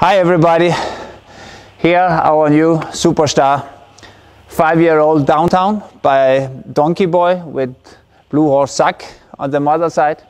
Hi everybody, here our new superstar, five-year-old Downtown by Donkey Boy with Blue Hors Zack on the mother side.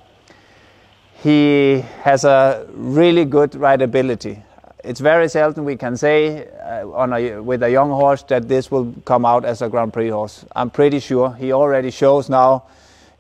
He has a really good rideability. It's very seldom we can say uh, on a, with a young horse that this will come out as a Grand Prix horse. I'm pretty sure he already shows now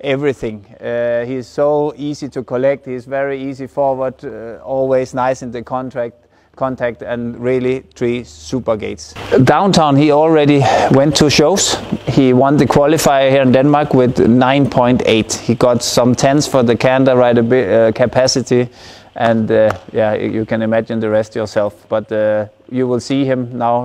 everything. Uh, he's so easy to collect. He's very easy forward, uh, always nice in the contract contact and really three super gaits. Downtown he already went to shows. He won the qualifier here in Denmark with 9.8. He got some tens for the canter rider uh, capacity and uh, yeah you can imagine the rest yourself but uh, you will see him now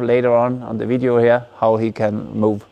later on on the video here how he can move.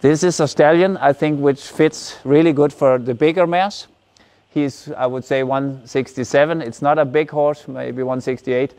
This is a stallion I think which fits really good for the bigger mares He's, I would say, 167. It's not a big horse, maybe 168.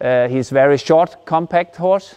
Uh, he's very short, compact horse.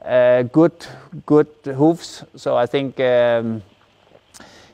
Uh, good, good hoofs. So I think um,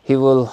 he will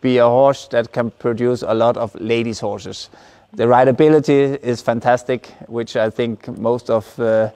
be a horse that can produce a lot of ladies' horses. The rideability is fantastic, which I think most of uh,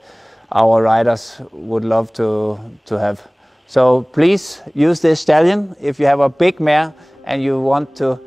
our riders would love to, to have. So please use this stallion if you have a big mare and you want to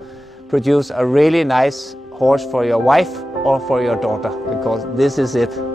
produce a really nice horse for your wife or for your daughter because this is it.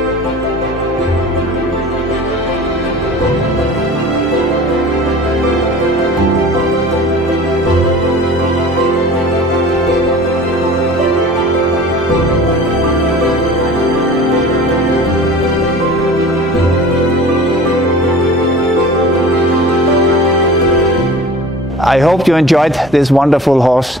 I hope you enjoyed this wonderful horse.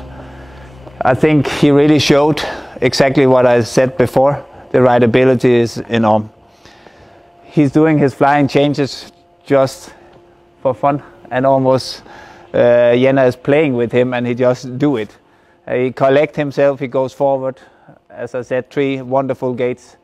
I think he really showed exactly what I said before. The rideability is enormous. He's doing his flying changes just for fun and almost uh, is playing with him and he just do it. He collect himself, he goes forward. As I said, three wonderful gaits.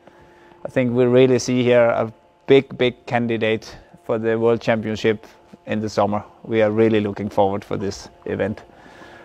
I think we really see here a big, big candidate for the World Championship in the summer. We are really looking forward for this event.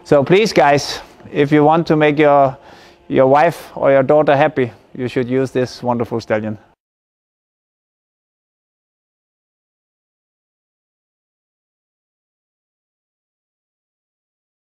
So please guys, if you want to make your, your wife or your daughter happy, you should use this wonderful stallion.